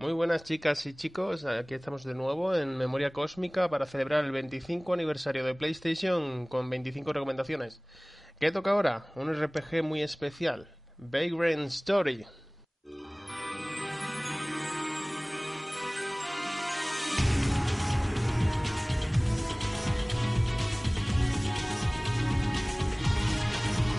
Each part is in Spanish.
Muy buenas chicas y chicos, aquí estamos de nuevo en Memoria Cósmica para celebrar el 25 aniversario de PlayStation con 25 recomendaciones. ¿Qué toca ahora? Un RPG muy especial, Vagrant Story.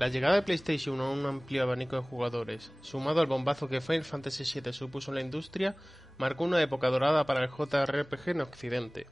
La llegada de PlayStation a un amplio abanico de jugadores, sumado al bombazo que Final Fantasy VII supuso en la industria, marcó una época dorada para el JRPG en Occidente.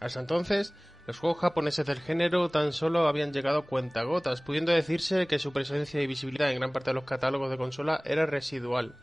Hasta entonces, los juegos japoneses del género tan solo habían llegado a cuentagotas, pudiendo decirse que su presencia y visibilidad en gran parte de los catálogos de consola era residual.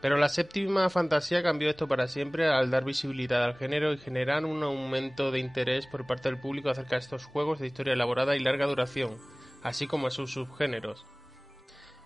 Pero la séptima fantasía cambió esto para siempre al dar visibilidad al género y generar un aumento de interés por parte del público acerca de estos juegos de historia elaborada y larga duración, así como sus subgéneros.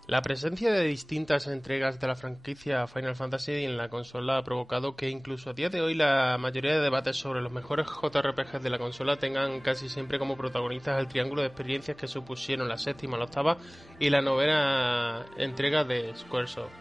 La presencia de distintas entregas de la franquicia Final Fantasy en la consola ha provocado que incluso a día de hoy la mayoría de debates sobre los mejores JRPGs de la consola tengan casi siempre como protagonistas el triángulo de experiencias que supusieron la séptima, la octava y la novena entrega de Squaresoft.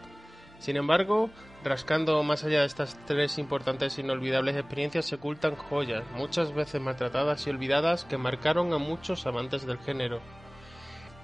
Sin embargo, rascando más allá de estas tres importantes e inolvidables experiencias se ocultan joyas, muchas veces maltratadas y olvidadas, que marcaron a muchos amantes del género.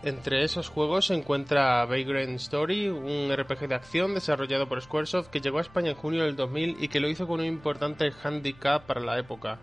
Entre esos juegos se encuentra Vagrant Story, un RPG de acción desarrollado por Squaresoft que llegó a España en junio del 2000 y que lo hizo con un importante handicap para la época.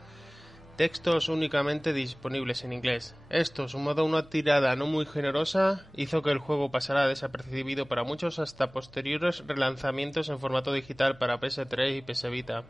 Textos únicamente disponibles en inglés. Esto, sumado a una tirada no muy generosa, hizo que el juego pasara desapercibido para muchos hasta posteriores relanzamientos en formato digital para PS3 y PS Vita.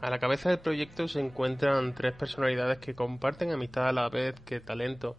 A la cabeza del proyecto se encuentran tres personalidades que comparten amistad a la vez que talento.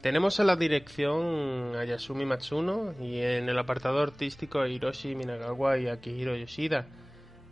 Tenemos en la dirección a Yasumi Matsuno y en el apartado artístico a Hiroshi Minagawa y Akihiro Yoshida,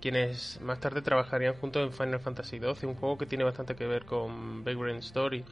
quienes más tarde trabajarían juntos en Final Fantasy XII, un juego que tiene bastante que ver con Vagrant Story.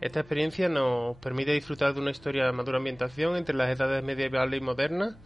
Esta experiencia nos permite disfrutar de una historia de madura ambientación entre las edades medieval y moderna,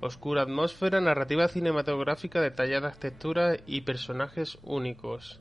oscura atmósfera, narrativa cinematográfica, detalladas texturas y personajes únicos.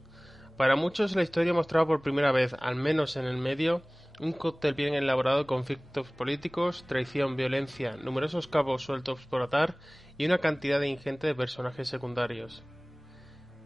Para muchos la historia mostraba por primera vez, al menos en el medio, un cóctel bien elaborado de conflictos políticos, traición, violencia, numerosos cabos sueltos por atar y una cantidad ingente de personajes secundarios.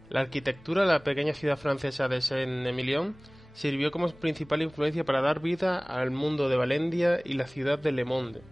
La arquitectura de la pequeña ciudad francesa de Saint-Emilion sirvió como principal influencia para dar vida al mundo de Valendia y la ciudad de Le Monde,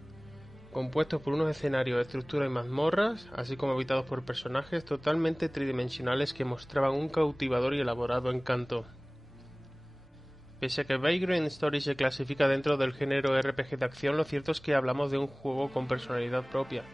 compuestos por unos escenarios de estructura y mazmorras, así como habitados por personajes totalmente tridimensionales que mostraban un cautivador y elaborado encanto. Pese a que Vagrant Story se clasifica dentro del género RPG de acción, lo cierto es que hablamos de un juego con personalidad propia.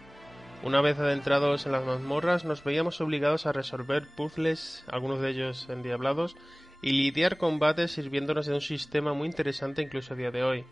Una vez adentrados en las mazmorras, nos veíamos obligados a resolver puzzles, algunos de ellos endiablados, y lidiar combates sirviéndonos de un sistema muy interesante incluso a día de hoy.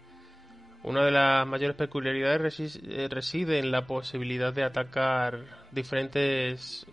Una de las mayores peculiaridades reside en la posibilidad de atacar diferentes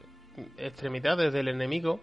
extremidades del enemigo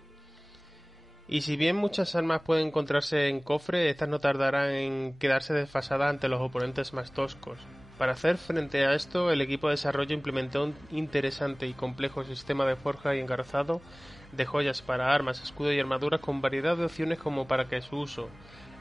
y si bien muchas armas pueden encontrarse en cofre, estas no tardarán en quedarse desfasadas ante los oponentes más toscos. Para hacer frente a esto, el equipo de desarrollo implementó un interesante y complejo sistema de forja y engarzado de joyas para armas, escudo y armaduras con variedad de opciones como para que su uso,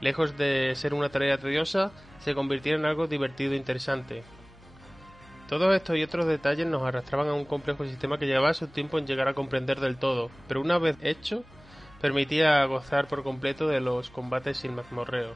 lejos de ser una tarea tediosa, se convirtiera en algo divertido e interesante. Todos estos y otros detalles nos arrastraban a un complejo sistema que llevaba su tiempo en llegar a comprender del todo, pero una vez hecho, permitía gozar por completo de los combates sin mazmorreo.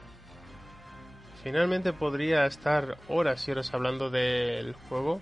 finalmente podría estar horas y horas hablando del juego,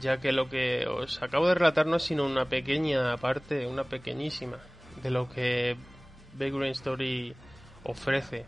ya que lo que os acabo de relatar no es sino una pequeña parte, una pequeñísima, de lo que Vagrant Story ofrece.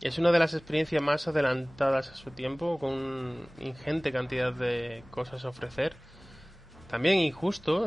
Es una de las experiencias más adelantadas a su tiempo, con ingente cantidad de cosas a ofrecer. También injusto,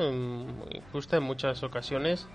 injusta en muchas ocasiones,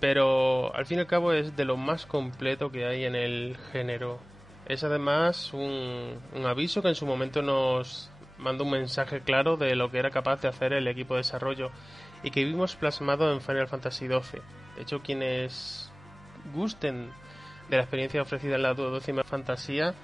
pero al fin y al cabo es de lo más completo que hay en el género. Es además un, un aviso que en su momento nos mandó un mensaje claro de lo que era capaz de hacer el equipo de desarrollo y que vimos plasmado en Final Fantasy XII. De hecho, quienes gusten de la experiencia ofrecida en la duodécima fantasía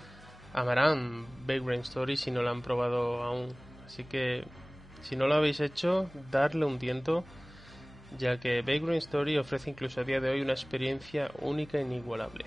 amarán Vagrant Story si no la han probado aún. Así que, si no lo habéis hecho, darle un tiento ya que Vagrant Story ofrece incluso a día de hoy una experiencia única e inigualable.